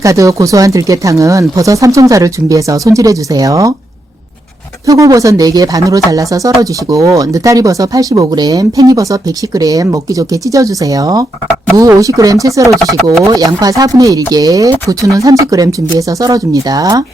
가득 고소한 들깨탕은 버섯 3총사를 준비해서 손질해 주세요. 표고버섯 4개 반으로 잘라서 썰어주시고 느타리버섯 85g, 팽이버섯 110g 먹기 좋게 찢어주세요. 무 50g 채 썰어주시고 양파 4분의 1개, 부추는 30g 준비해서 썰어줍니다.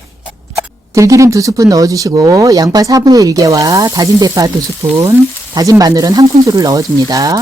들기름 2스푼 넣어주시고 양파 4분의 1개와 다진 대파 2스푼, 다진 마늘은 한 큰술을 넣어줍니다.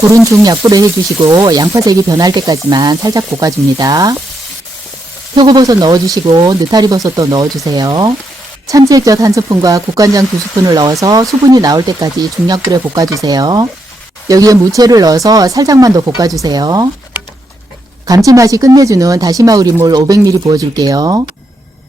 불은 중약불에 해주시고 양파색이 변할 때까지만 살짝 볶아줍니다. 표고버섯 넣어주시고 느타리버섯도 넣어주세요. 참치액젓 한 스푼과 국간장 두 스푼을 넣어서 수분이 나올 때까지 중약불에 볶아주세요. 여기에 무채를 넣어서 살짝만 더 볶아주세요. 감칠맛이 끝내주는 다시마 우린물 500ml 부어줄게요.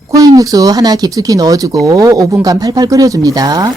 코인 육수 하나 깊숙이 넣어주고 5분간 팔팔 끓여줍니다.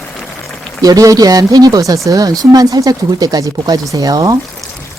여리여리한 팽이버섯은 숨만 살짝 죽을 때까지 볶아주세요.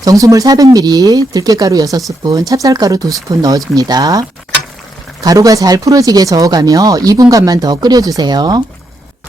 정수물 400ml, 들깨가루 6스푼, 찹쌀가루 2스푼 넣어줍니다. 가루가 잘 풀어지게 저어가며 2분간만 더 끓여주세요.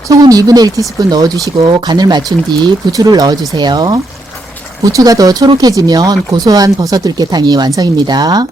소금 2분의 1티스푼 넣어주시고 간을 맞춘 뒤 부추를 넣어주세요. 부추가 더 초록해지면 고소한 버섯 들깨탕이 완성입니다.